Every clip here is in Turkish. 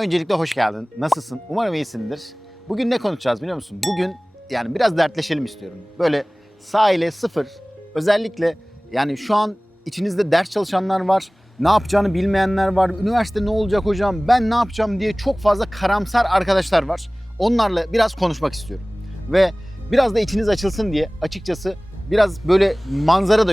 Öncelikle hoş geldin. Nasılsın? Umarım iyisindir. Bugün ne konuşacağız biliyor musun? Bugün yani biraz dertleşelim istiyorum. Böyle sahile sıfır. Özellikle yani şu an içinizde ders çalışanlar var. Ne yapacağını bilmeyenler var. Üniversite ne olacak hocam? Ben ne yapacağım diye çok fazla karamsar arkadaşlar var. Onlarla biraz konuşmak istiyorum. Ve biraz da içiniz açılsın diye açıkçası biraz böyle manzara da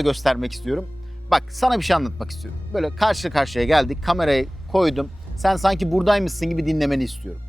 göstermek istiyorum. Bak sana bir şey anlatmak istiyorum. Böyle karşı karşıya geldik, kamerayı koydum. Sen sanki buradaymışsın gibi dinlemeni istiyorum.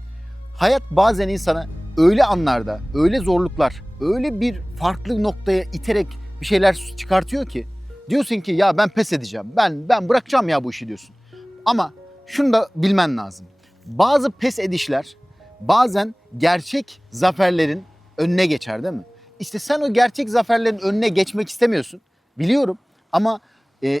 Hayat bazen insana öyle anlarda, öyle zorluklar, öyle bir farklı noktaya iterek bir şeyler çıkartıyor ki diyorsun ki ya ben pes edeceğim. Ben ben bırakacağım ya bu işi diyorsun. Ama şunu da bilmen lazım. Bazı pes edişler bazen gerçek zaferlerin önüne geçer değil mi? İşte sen o gerçek zaferlerin önüne geçmek istemiyorsun. Biliyorum ama e,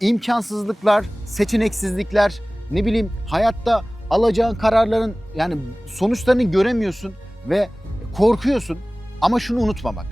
imkansızlıklar, seçeneksizlikler, ne bileyim hayatta alacağın kararların yani sonuçlarını göremiyorsun ve korkuyorsun. Ama şunu unutma bak.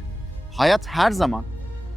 Hayat her zaman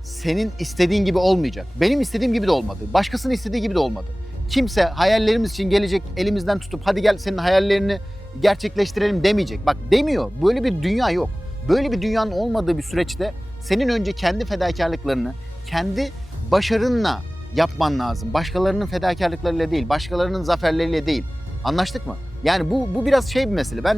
senin istediğin gibi olmayacak. Benim istediğim gibi de olmadı. Başkasının istediği gibi de olmadı. Kimse hayallerimiz için gelecek elimizden tutup hadi gel senin hayallerini gerçekleştirelim demeyecek. Bak demiyor. Böyle bir dünya yok. Böyle bir dünyanın olmadığı bir süreçte senin önce kendi fedakarlıklarını, kendi başarınla yapman lazım. Başkalarının fedakarlıklarıyla değil, başkalarının zaferleriyle değil. Anlaştık mı? Yani bu, bu biraz şey bir mesele. Ben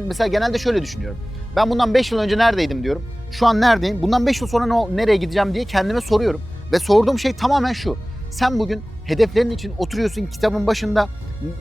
mesela genelde şöyle düşünüyorum. Ben bundan 5 yıl önce neredeydim diyorum. Şu an neredeyim? Bundan 5 yıl sonra ne, nereye gideceğim diye kendime soruyorum. Ve sorduğum şey tamamen şu. Sen bugün hedeflerin için oturuyorsun kitabın başında,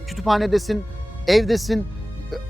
kütüphanedesin, evdesin,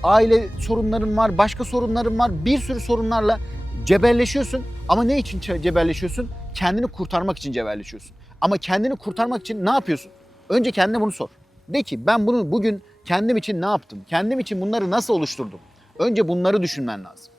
aile sorunların var, başka sorunların var. Bir sürü sorunlarla cebelleşiyorsun. Ama ne için ce- cebelleşiyorsun? Kendini kurtarmak için cebelleşiyorsun. Ama kendini kurtarmak için ne yapıyorsun? Önce kendine bunu sor. De ki ben bunu bugün kendim için ne yaptım? Kendim için bunları nasıl oluşturdum? Önce bunları düşünmen lazım.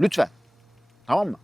Lütfen. Tamam mı?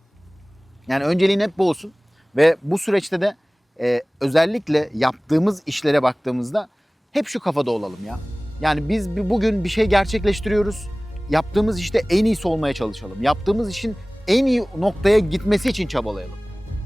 Yani önceliğin hep bu olsun. Ve bu süreçte de e, özellikle yaptığımız işlere baktığımızda hep şu kafada olalım ya. Yani biz bugün bir şey gerçekleştiriyoruz. Yaptığımız işte en iyisi olmaya çalışalım. Yaptığımız işin en iyi noktaya gitmesi için çabalayalım.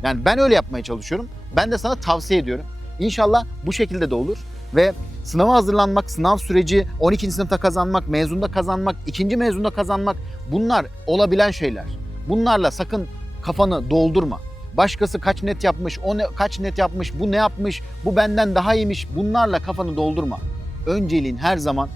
Yani ben öyle yapmaya çalışıyorum. Ben de sana tavsiye ediyorum. İnşallah bu şekilde de olur. Ve sınava hazırlanmak, sınav süreci, 12. sınıfta kazanmak, mezunda kazanmak, ikinci mezunda kazanmak bunlar olabilen şeyler. Bunlarla sakın kafanı doldurma. Başkası kaç net yapmış, o ne, kaç net yapmış, bu ne yapmış, bu benden daha iyiymiş. Bunlarla kafanı doldurma. Önceliğin her zaman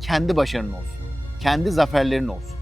kendi başarın olsun. Kendi zaferlerin olsun.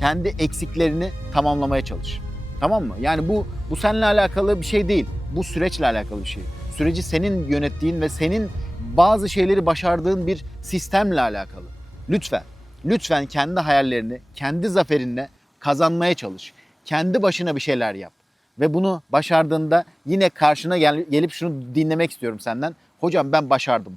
Kendi eksiklerini tamamlamaya çalış. Tamam mı? Yani bu bu seninle alakalı bir şey değil. Bu süreçle alakalı bir şey. Süreci senin yönettiğin ve senin bazı şeyleri başardığın bir sistemle alakalı. Lütfen, lütfen kendi hayallerini, kendi zaferinle kazanmaya çalış. Kendi başına bir şeyler yap. Ve bunu başardığında yine karşına gel- gelip şunu dinlemek istiyorum senden. Hocam ben başardım.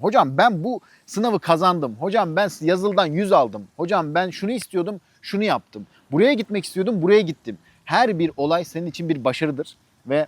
Hocam ben bu sınavı kazandım. Hocam ben yazıldan 100 aldım. Hocam ben şunu istiyordum, şunu yaptım. Buraya gitmek istiyordum, buraya gittim. Her bir olay senin için bir başarıdır ve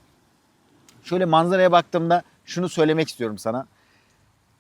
şöyle manzaraya baktığımda şunu söylemek istiyorum sana.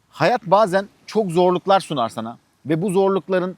Hayat bazen çok zorluklar sunar sana ve bu zorlukların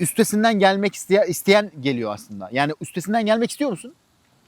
üstesinden gelmek isteyen, geliyor aslında. Yani üstesinden gelmek istiyor musun?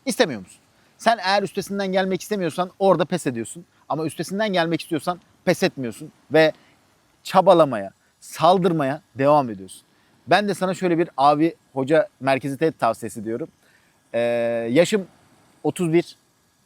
İstemiyor musun? Sen eğer üstesinden gelmek istemiyorsan orada pes ediyorsun. Ama üstesinden gelmek istiyorsan pes etmiyorsun ve çabalamaya, saldırmaya devam ediyorsun. Ben de sana şöyle bir abi hoca merkezi TED tavsiyesi diyorum. Ee, yaşım 31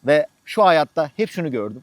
ve şu hayatta hep şunu gördüm.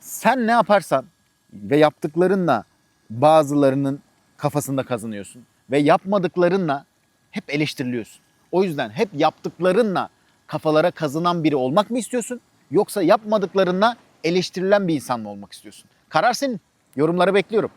Sen ne yaparsan ve yaptıklarınla bazılarının kafasında kazanıyorsun ve yapmadıklarınla hep eleştiriliyorsun. O yüzden hep yaptıklarınla kafalara kazınan biri olmak mı istiyorsun? Yoksa yapmadıklarınla eleştirilen bir insan mı olmak istiyorsun? Karar senin. Yorumları bekliyorum.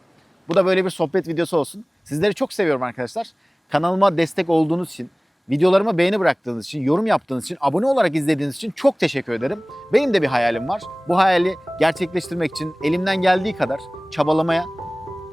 Bu da böyle bir sohbet videosu olsun. Sizleri çok seviyorum arkadaşlar. Kanalıma destek olduğunuz için, videolarıma beğeni bıraktığınız için, yorum yaptığınız için, abone olarak izlediğiniz için çok teşekkür ederim. Benim de bir hayalim var. Bu hayali gerçekleştirmek için elimden geldiği kadar çabalamaya,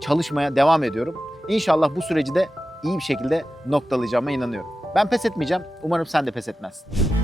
çalışmaya devam ediyorum. İnşallah bu süreci de iyi bir şekilde noktalayacağıma inanıyorum. Ben pes etmeyeceğim. Umarım sen de pes etmezsin.